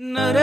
मेरा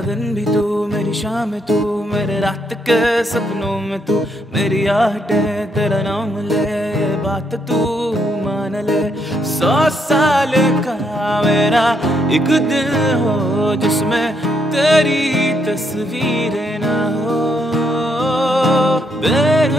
दिन भी तू, मेरी शाम तू, मेरे रात के सपनों में तू। मेरी आहटें तेरा नाम ले, ये बात तू मान ले। सौ साल का मेरा एक दिन हो, जिसमें तेरी तस्वीरें ना हो।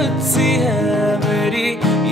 बेरुत है मेरी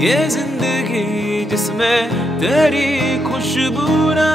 ये ज़िंदगी जिसमें तेरी खुशबू ना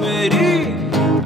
मेरी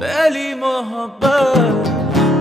पहली मोहब्बत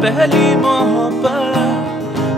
पहली मोहब्बत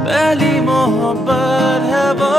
पहली मोहब्बत है वो,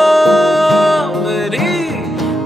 मेरी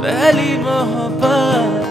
पहली मोहब्बत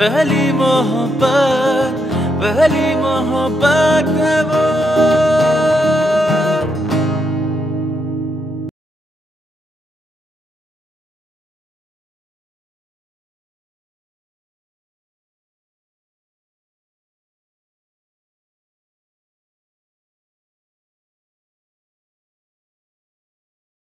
पहली मोहब्बत पहली मोहब्बत है वो।